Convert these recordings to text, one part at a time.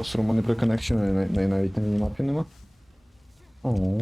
Посруму не приконекчено, неї навіть на мінімапі нема. О.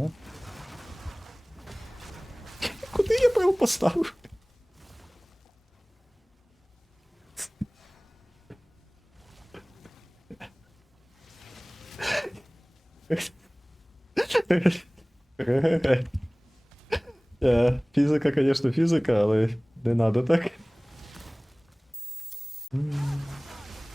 Куди я пил поставив? Е, Фізика, звісно, фізика, але не надо так.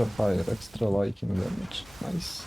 Екстра фаєр, екстра лайкінг демедж. Найс.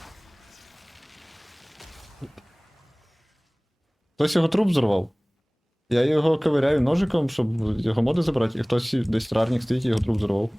Хтось його труп зірвав. Я його ковиряю ножиком, щоб його моди забрати, і хтось десь рарник стоїть і його труп зірвав.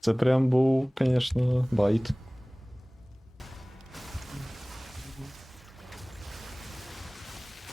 Це прям був, звісно, байт.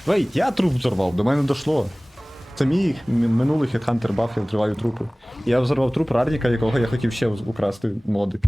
Вейт, я труп взорвав, до мене дошло. Це мій минулий хедхантер баф, я взриваю трупи. Я взорвав труп рарніка, якого я хотів ще украсти моди.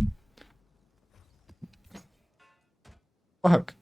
Фак.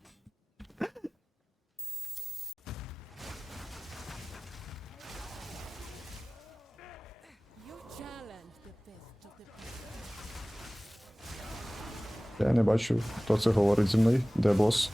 Я не бачу, хто це говорить зі мною, де бос.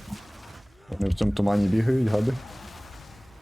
Вони в цьому тумані бігають, гади.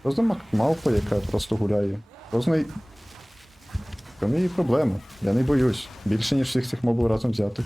Що за мавпа, яка просто гуляє? Неї? В чому її проблема? Я не боюсь. Більше, ніж всіх цих мобів разом взятих.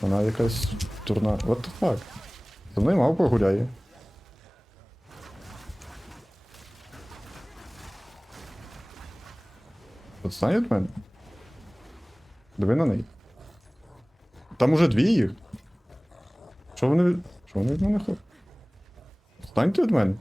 Вона якась дурна. What the fuck? За мною мавпа гуляє. Отстань від мене. Диви на неї. Там уже дві їх. Що вони від. Що вони від мене хочуть? Станьте від мене. What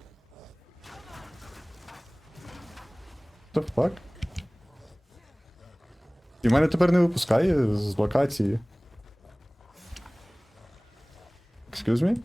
the fuck? І мене тепер не випускає з локації. Excuse me?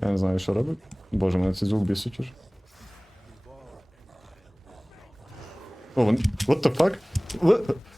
Я не знаю, що робить. Боже, мене цей звук бісить уже. О, вони. What the fuck?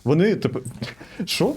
Вони тепер. Що?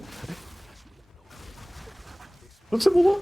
Що це було?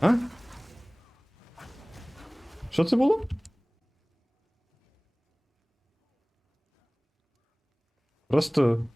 А? Що це було? Просто.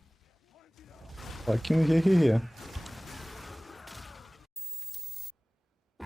Fucking ге-ге-ге.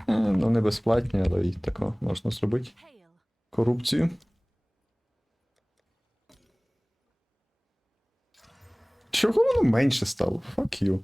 Ну, не безплатні, але і тако можна зробити. Корупцію. Чого воно менше стало? Fuck you.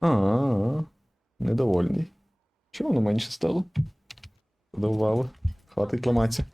А, недовольний. Чого воно менше стало? Задовбало. Хватить ламатися.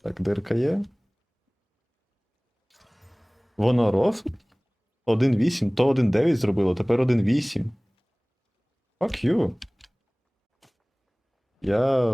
Так, дирка є. Воно ров? 1.8, то 1.9 зробило, тепер 1.8. Fuck you. Я.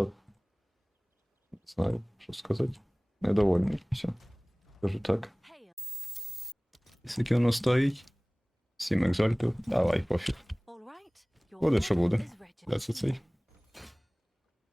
Не знаю, що сказати. Недовольний. Все. Кажу так. Скільки воно стоїть? 7 екзальтів. Давай, пофіг. Буде, що буде. Де це цей?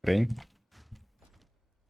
Крейн.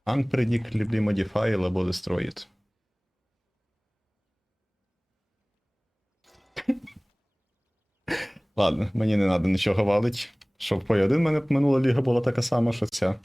Unpredictably modifiable або destroyed. Ладно, мені не треба нічого валить. Щоб по 1 мене минула ліга була така сама, що ця.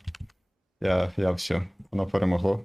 Я, я все, воно перемогло.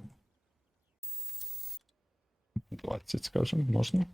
20, скажем, можна.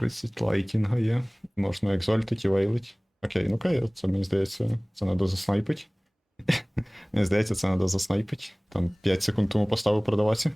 30 лайтінга є. Можна екзольтить і вейлить. Окей, ну окей, це мені здається, це треба заснайпити. мені здається, це треба заснайпити. Там 5 секунд тому поставив продаватися.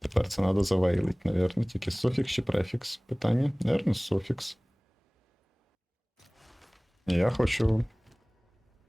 Тепер це треба завейлить, навірно. Тільки суфікс чи префікс. Питання? Наверно, суфікс. Я хочу.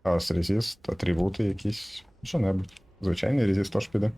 Хаос резист, атрибути якісь. Що-небудь. Звичайний резист теж піде.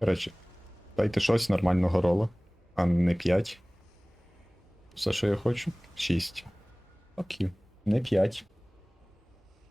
Речі, дайте щось нормального рола, а не 5. Все, що я хочу. 6. Окей. Не 5.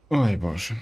Ой боже.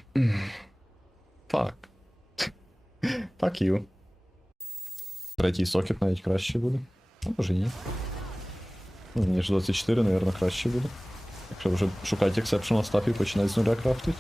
Так. Так ю. Третій сокет навіть краще буде. А може ні. Ніж 24, напевно, краще буде. Якщо вже шукати exceptional stuff і починати з нуля крафтити.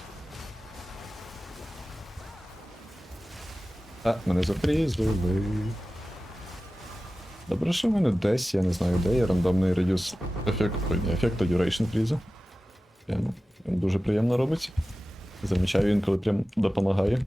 А, мене запрізали. Добре, що в мене десь, я не знаю де, є рандомний радіус ефект, не ефект, duration фріза. Прямо. Він дуже приємно робить. Замічаю він, коли прям допомагає.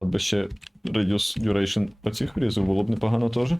Би ще радіус duration оцих фрізів було б непогано теж.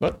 А?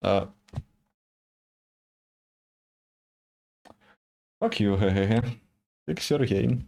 А. Fuck you, ге-ге-ге. Fix your game.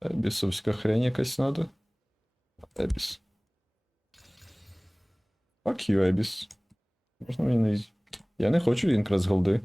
Ебісовська хрень якась надо. Ебіс. Fuck you, Ебіс. Можна мені. Я не хочу інкрас голди.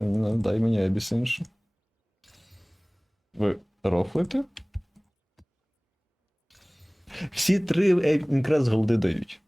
Ну, Дай мені Ебіс інше. Ви рофлите? Всі три інкрас голди дають.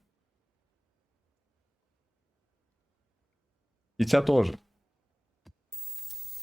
І ця теж.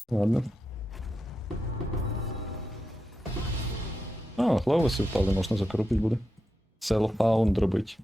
Ладно. А, лавоси впали, можна закрутити буде. Селфаунд робить.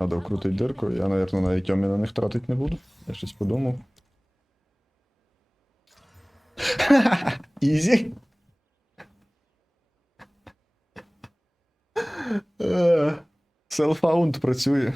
Надо вкрутити дирку, я, наверное, на ітьомі на них тратити не буду. Я щось подумав. Ізі. Селфаунд працює.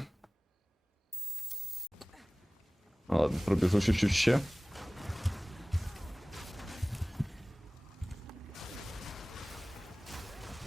Ладно, пробіжу чуть-чуть ще.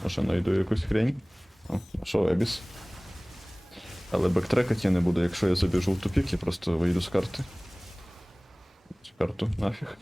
Може знайду якусь хрень. О, що, Ебіс? Але бектрекати я не буду, якщо я забіжу в тупік, я просто вийду з карти. Цю карту нафіг.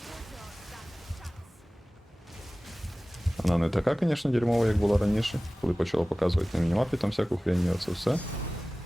Вона не така, звісно, дерьмова, як була раніше, коли почала показувати на мінімапі там всяку хрень, і оце все.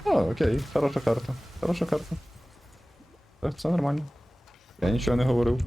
А, окей, хороша карта. Хороша карта. Так, це нормально. Я нічого не говорив.